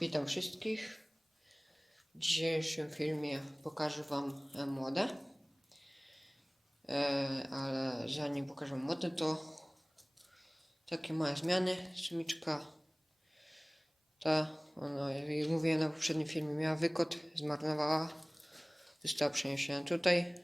Witam wszystkich. W dzisiejszym filmie pokażę Wam e, młode. Ale zanim pokażę młode, to takie małe zmiany. Sumiczka ta, ona, jak mówiłem na poprzednim filmie, miała wykot, zmarnowała. Została przeniesiona tutaj.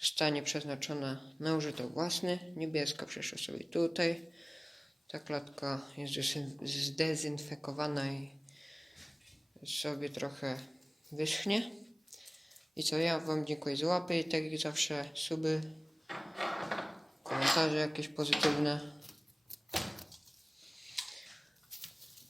Zostanie przeznaczona na użytek własny. Niebieska przeszła sobie tutaj. Ta klatka jest zdezyn- zdezynfekowana i sobie trochę wyschnie. I co, ja Wam dziękuję za łapy i tak jak zawsze suby, komentarze jakieś pozytywne.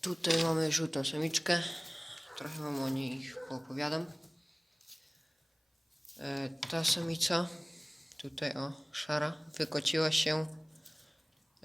Tutaj mamy żółtą samiczkę. Trochę Wam o niej opowiadam. E, ta samica, tutaj o, szara, wykociła się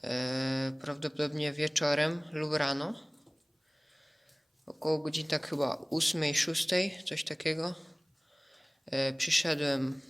e, prawdopodobnie wieczorem lub rano. Około godzin tak chyba 8, 6, coś takiego. E, przyszedłem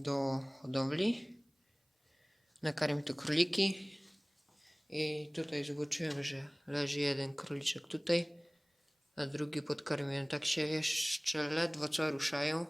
do hodowli. Nakarmię tu króliki. I tutaj zobaczyłem, że leży jeden króliczek tutaj, a drugi podkarmiłem. Tak się jeszcze ledwo co ruszają.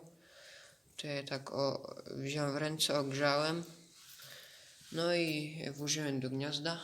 To ja tak o, wziąłem w ręce, ogrzałem. No i włożyłem do gniazda.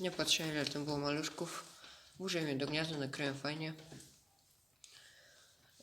Nie patrzyłem ile tam było maluszków. Włożyłem je do gniazda, nakryłem fajnie.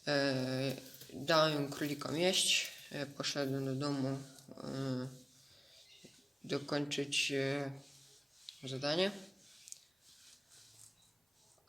E, dałem królikom jeść. E, poszedłem do domu e, dokończyć e, zadanie.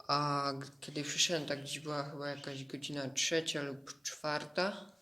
A kiedy przyszedłem, tak gdzieś była chyba jakaś godzina trzecia lub czwarta,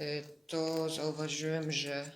y, to zauważyłem, że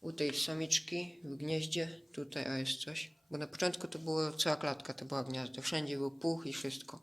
u tej samiczki w gnieździe, tutaj a jest coś, bo na początku to było cała klatka, to była gniazdo, wszędzie był puch i wszystko.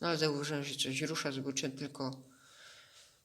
No ale zauważyłem, że coś rusza, zobaczyłem tylko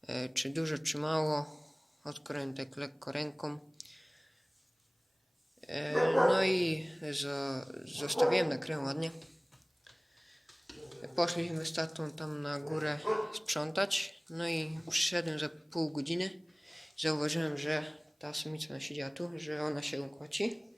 e, czy dużo, czy mało. Odkryłem tak lekko ręką. E, no i za, zostawiłem, nakryłem ładnie. Poszliśmy z tatą tam na górę sprzątać. No i przyszedłem za pół godziny. Zauważyłem, że ta samica ona siedziała tu, że ona się kłaci.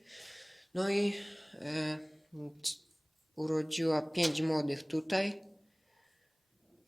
No i e, urodziła pięć młodych tutaj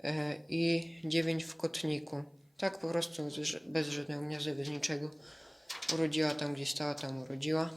e, i dziewięć w kotniku. Tak po prostu bez żadnego gniazda, bez niczego. Urodziła tam, gdzie stała, tam urodziła.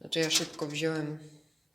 No to ja szybko wziąłem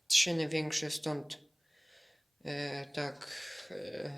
trzy największe stąd E, tak, e,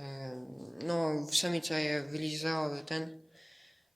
no samica je wylizała ten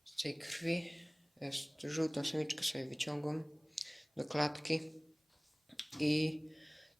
z tej krwi. Jest żółtą samiczkę sobie wyciągłem do klatki i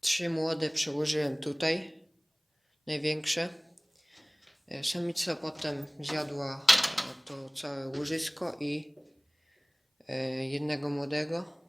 trzy młode przełożyłem tutaj, największe. E, Samica potem zjadła e, to całe łożysko i e, jednego młodego.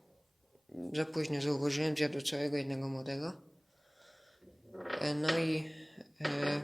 Za późno zauważyłem, zjadł całego jednego młodego. No i e,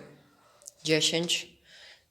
10.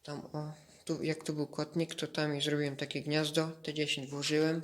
Tam o, tu, jak tu był kotnik, to tam i zrobiłem takie gniazdo. Te 10 włożyłem.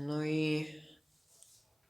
No i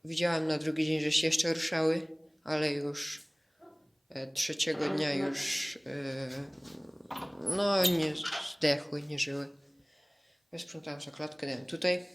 widziałem na drugi dzień, że się jeszcze ruszały, ale już e, trzeciego dnia już e, no nie zdechły, nie żyły. Ja sprzątałem sobie klatkę, dałem tutaj.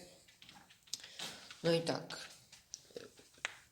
No i tak.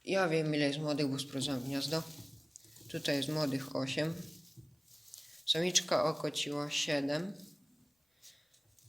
Ja wiem ile jest młodych, bo sprawdzałem gniazdo. Tutaj jest młodych 8. Samiczka okociła 7.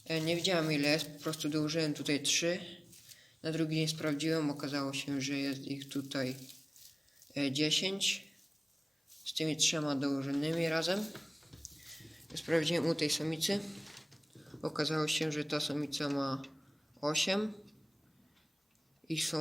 E, Nie wiedziałem ile jest, po prostu dołożyłem tutaj 3. Na drugi dzień sprawdziłem, okazało się, że jest ich tutaj e, 10. Z tymi trzema dołożonymi razem. Sprawdziłem u tej samicy. Okazało się, że ta samica ma 8. I są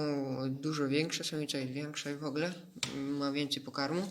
dużo większe, samica jest większa i w ogóle ma więcej pokarmu.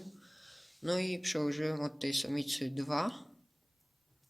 No i przełożyłem od tej samicy dwa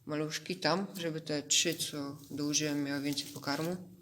maluszki tam, żeby te trzy, co dołożyłem, miały więcej pokarmu.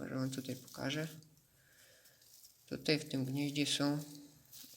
Może wam tutaj pokażę. Tutaj w tym gnieździe są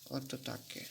oto takie.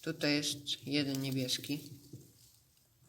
Tutaj jest jeden niebieski.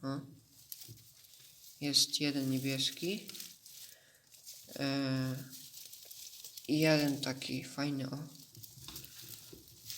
O. Jest jeden niebieski. Eee, i jeden taki fajny, o.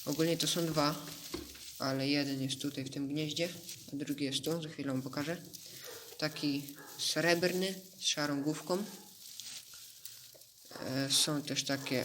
Ogólnie to są dwa, ale jeden jest tutaj w tym gnieździe, a drugi jest tu, za chwilę wam pokażę. Taki srebrny, z szarą główką. E, są też takie,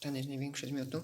ten jest największy z miotu.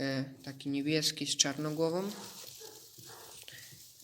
E, taki niebieski z czarną głową.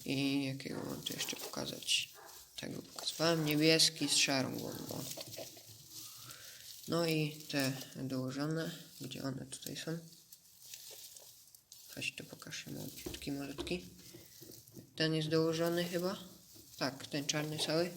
I jakiego mam tu jeszcze pokazać? Tego pokazywałem. Niebieski z szarą głową. No i te dołożone. Gdzie one tutaj są? Chodź tu pokażę malutki, malutki. Ten jest dołożony chyba. Tak, ten czarny cały.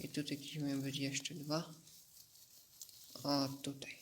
I tutaj gdzieś miał być jeszcze dwa. O, tutaj.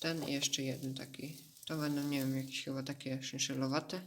Ten i jeszcze jeden taki. To będą, nie wiem, jakieś chyba takie szynszelowate.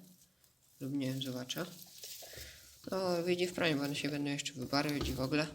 Lub nie wiem, zobaczę. No, wyjdzie w praniu, bo one się będą jeszcze wybarwiać i w ogóle.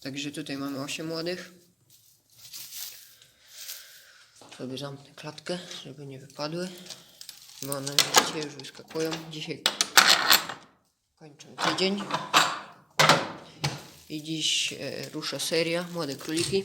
Także tutaj mamy 8 młodych. Sobie zamknę klatkę, żeby nie wypadły. Bo one dzisiaj już wyskakują. Dzisiaj kończę tydzień. I dziś e, rusza seria Młode Króliki.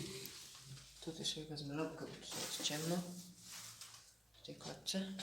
Tutaj sobie wezmę lampkę, bo tu jest ciemno. W tej klatce.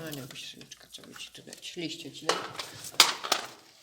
No nie się samiczka, co by ci tu dać? Liście ci dać.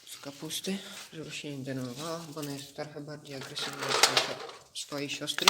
Z kapusty, żeby się nie denerwowała, bo ona jest trochę bardziej agresywna od swojej- siostry.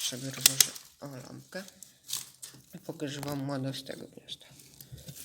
Sobie rozłożę o lampkę. I pokażę wam młodo z tego gniazda.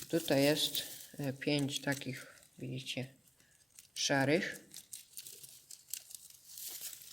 Tutaj jest e, pięć takich, widzicie, szarych.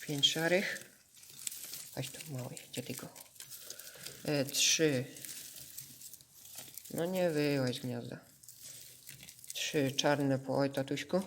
Pięć szarych. Chodź tu mały, gdzie ty go? E, trzy. No nie wyłaź z gniazda. Trzy czarne po oj tatuśku.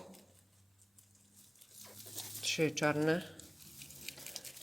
Trzy czarne.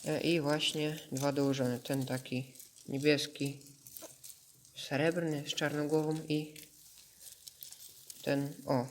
E, I właśnie dwa dołożone. Ten taki niebieski, srebrny z czarną głową i ten, o,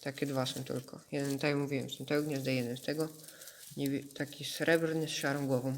takie dwa są tylko. Jeden, tak jak mówiłem, z tego gniazda, jeden z tego. Taki srebrny z szarą głową.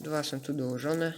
Dwa są tu dołożone.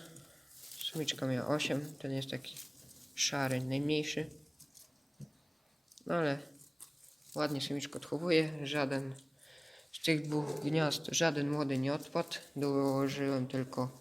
Samiczka miała 8, ten jest taki szary, najmniejszy. No ale ładnie samiczka odchowuje. Żaden z tych dwóch gniazd, żaden młody nie odpadł. Dołożyłem tylko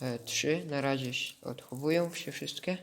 e, trzy. Na razie odchowują się wszystkie.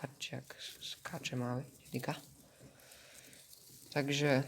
Patrzcie jak skacze mały. Dzielika. Także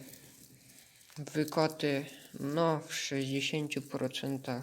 wykoty no w 60%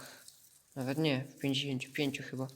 nawet nie, w 55 chyba.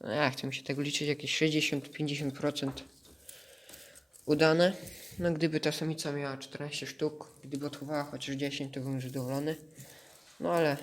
Ja chcę mi się tego liczyć, jakieś 60-50% udane. No gdyby ta samica miała 14 sztuk, gdyby odchowała chociaż 10, to bym zadowolony. No ale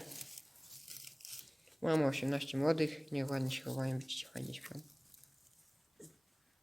mamy 18 młodych, niech ładnie się chowają, widzicie, fajnie śpią.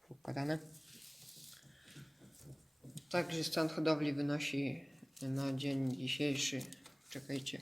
Układane. Także stan hodowli wynosi na dzień dzisiejszy, czekajcie,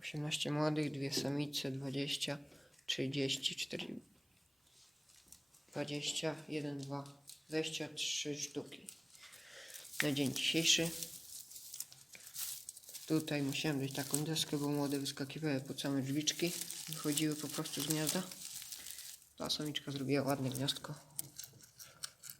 18 młodych, dwie samice, 20, 30, 40, 20, 1, 2, 23 sztuki. Na dzień dzisiejszy. Tutaj musiałem dać taką deskę, bo młode wyskakiwały po same drzwiczki. Wychodziły po prostu z gniazda. Ta samiczka zrobiła ładne gniazdko.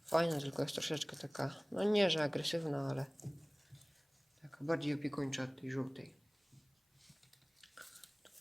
Fajna, tylko jest troszeczkę taka, no nie, że agresywna, ale bardziej opiekuńcza od tej żółtej.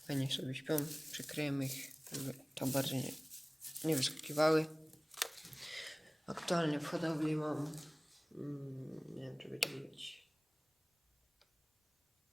Fajnie sobie śpią, przykryjemy ich, żeby to bardziej nie, nie wyskakiwały. Aktualnie w hodowli mam, mm, nie wiem czy będzie widać,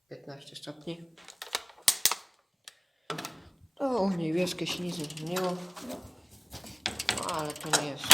15 stopni. To u niebieskie się nic nie zmieniło, no, ale to nie jest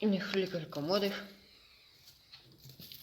innych królików, tylko młodych.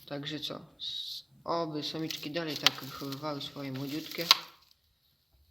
Także co, oby samiczki dalej tak wychowywały swoje młodziutkie.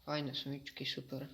Fajne samiczki, super.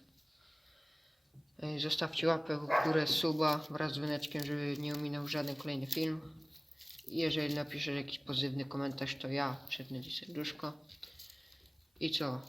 Ej, Zostawcie łapę w górę, suba wraz z dzwoneczkiem, żeby nie ominął żaden kolejny film. Jeżeli napiszesz jakiś pozytywny komentarz, to ja przetnę ci serduszko. I co?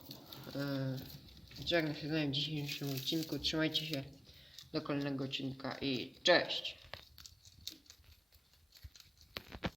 Yy, żegnam się z wami w dzisiejszym odcinku. Trzymajcie się do kolejnego odcinka i cześć!